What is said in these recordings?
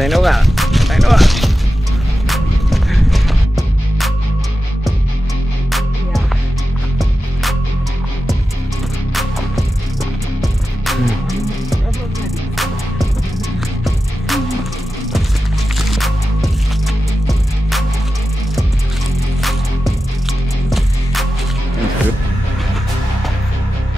たいのが硬いのが。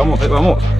vamos, vamos.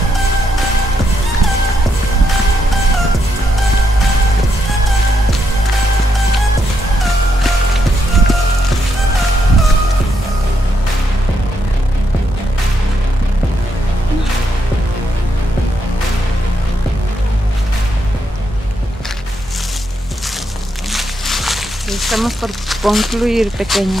Estamos por concluir, pequeño.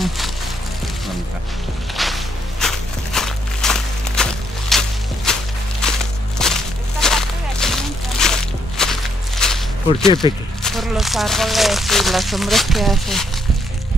¿Por qué, Peque? Por los árboles y las sombras que hace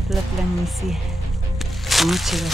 la planicie. Muy chido.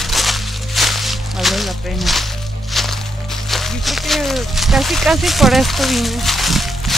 Vale la pena. Yo creo que casi casi por esto vine.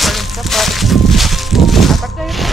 Por esta parte. Aparte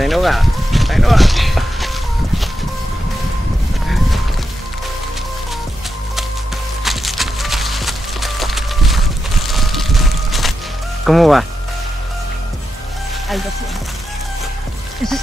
Está enojada, está enojada. ¿Cómo va? Al 200.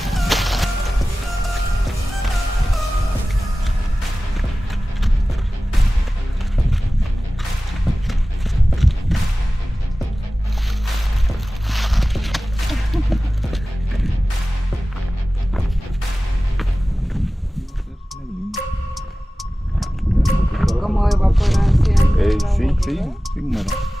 feio, feio, feio, feio, mano.